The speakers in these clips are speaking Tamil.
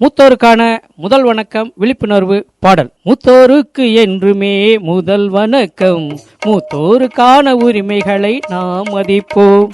மூத்தோருக்கான முதல் வணக்கம் விழிப்புணர்வு பாடல். மூத்தோருக்கு என்றுமே முதல் வணக்கம். மூத்தோருக்கான உரிமைகளை நாம் மதிப்போம்.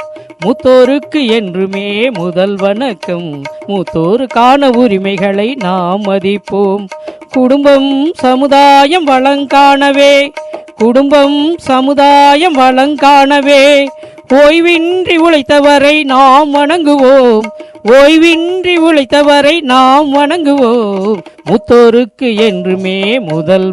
மூத்தோருக்கு என்றுமே முதல் வணக்கம். மூத்தோருக்கான உரிமைகளை நாம் மதிப்போம். குடும்பம் சமுதாயம் வளங்காணவே குடும்பம் சமுதாயம் வளங்காணவே ஓய்வின்றி உழைத்தவரை நாம் வணங்குவோம். ஓய்வின்றி உழைத்தவரை நாம் வணங்குவோம். மூத்தோருக்கு என்றுமே முதல்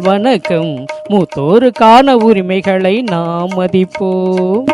வணக்கம். மூத்தோருக்கான உரிமைகளை நாம் மதிப்போம்.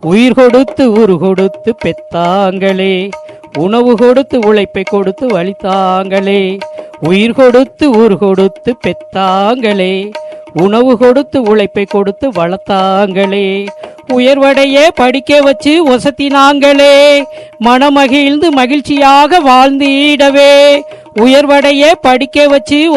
உயிர் கொடுத்து உரு கொடுத்து பெத்தாங்களே. உணவு கொடுத்து உழைப்பை கொடுத்து வலித்தாங்களே. உயிர் கொடுத்து உரு கொடுத்து பெத்தாங்களே. உணவு கொடுத்து உழைப்பை கொடுத்து வளர்த்தாங்களே. உயர்வடையே படிக்க வச்சு ஒசத்தினாங்களே. மனமகிழ்ந்து மகிழ்ச்சியாக வாழ்ந்திடவே. உயர்வடைய படிக்க வச்சு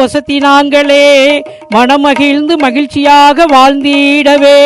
ஒசத்தினாங்களே மனமகிழ்ந்து மகிழ்ச்சியாக வாழ்ந்திடவே.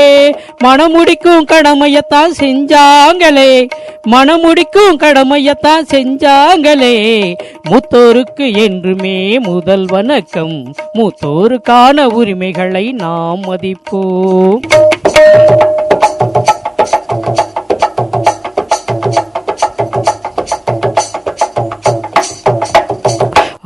மனமுடிக்கும் கடமையத்தான் செஞ்சாங்களே மனமுடிக்கும் கடமையத்தான் செஞ்சாங்களே. மூத்தோருக்கு என்றுமே முதல் வணக்கம் மூத்தோருக்கான உரிமைகளை நாம் மதிப்போம்.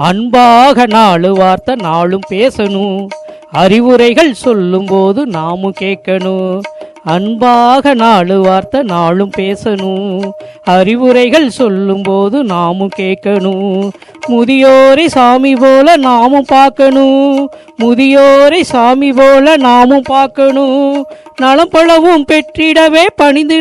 அன்பாக நாலு வார்த்தை நாளும் பேசணும். அறிவுரைகள் சொல்லும்போது நாமும் கேட்கணும். அன்பாக நாலு வார்த்தை நாளும் பேசணும். அறிவுரைகள் சொல்லும்போது நாமும் கேட்கணும். முதியோரை சாமி போல நாமும் பார்க்கணும். முதியோரை சாமி போல நாமும் பார்க்கணும். நலம் பழவும் பெற்றிடவே பணிந்து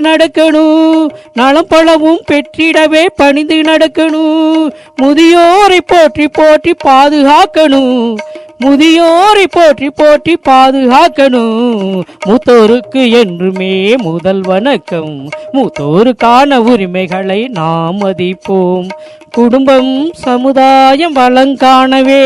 நடக்கணும் நலம் பழவும் பெற்றிடவே பணிந்து நடக்கணும் முதியோரை போற்றி போற்றி பாதுகாக்கணும் முதியோரை போற்றி போற்றி பாதுகாக்கணும் மூத்தோருக்கு என்றுமே முதல் வணக்கம். மூத்தோருக்கான உரிமைகளை நாம் மதிப்போம். குடும்பம் சமுதாயம் வளங்காணவே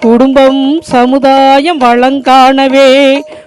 குடும்பம் சமுதாயம் வளங்காணவே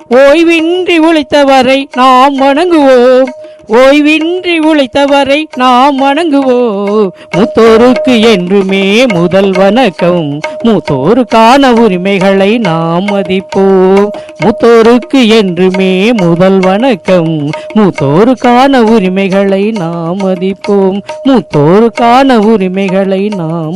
ஓய்வின்றி உழைத்தவரை நாம் வணங்குவோம். ஓய்வின்றி உழைத்தவரை நாம் வணங்குவோம். மூத்தோருக்கு என்றுமே முதல் வணக்கம். மூத்தோருக்கான உரிமைகளை நாம் மதிப்போம். மூத்தோருக்கு என்றுமே முதல் வணக்கம். மூத்தோருக்கான உரிமைகளை நாம் மதிப்போம். மூத்தோருக்கான உரிமைகளை நாம்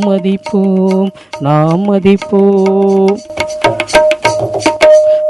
மதிப்போம். நாம் மதிப்போம்.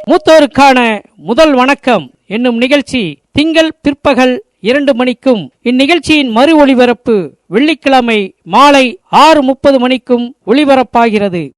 மூத்தோருக்கான முதல் வணக்கம் என்னும் நிகழ்ச்சி திங்கள் பிற்பகல் இரண்டு மணிக்கும் இந்நிகழ்ச்சியின் மறு ஒளிபரப்பு வெள்ளிக்கிழமை மாலை ஆறு முப்பது மணிக்கும் ஒளிபரப்பாகிறது